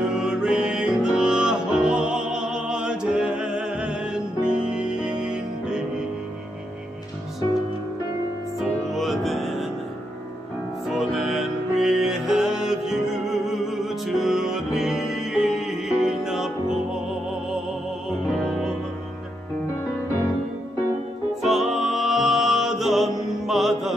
during the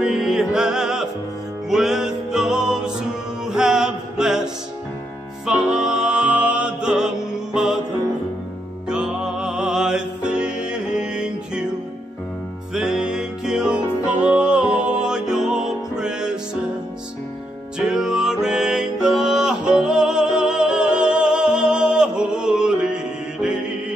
we have with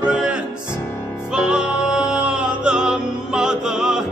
friends. Father, Mother,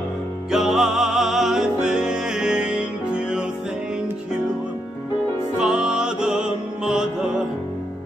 God, thank you, thank you. Father, Mother,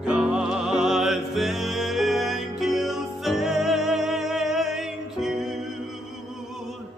God, thank you, thank you.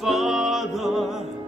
Father,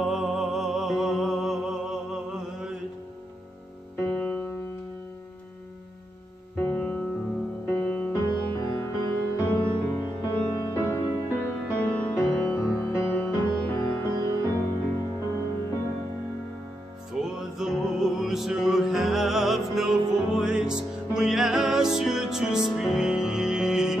we ask you to speak.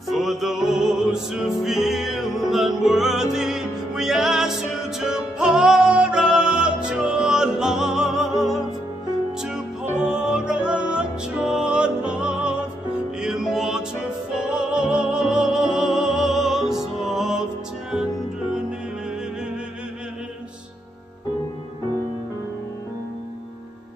For those who feel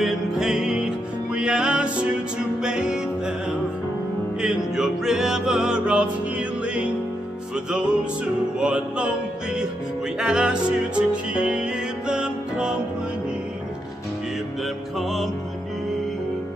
in pain, we ask you to bathe them in your river of healing. For those who are lonely, we ask you to keep them company, keep them company.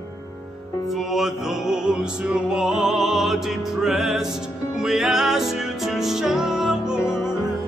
For those who are depressed, we ask you to shower,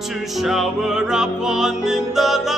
to shower upon in the light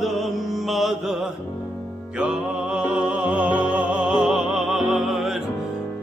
Father, Mother, God,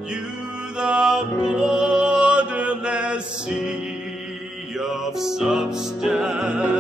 you the borderless sea of substance,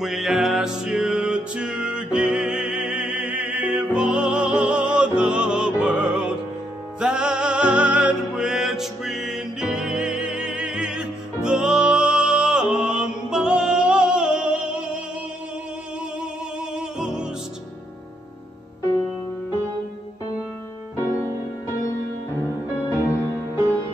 we ask you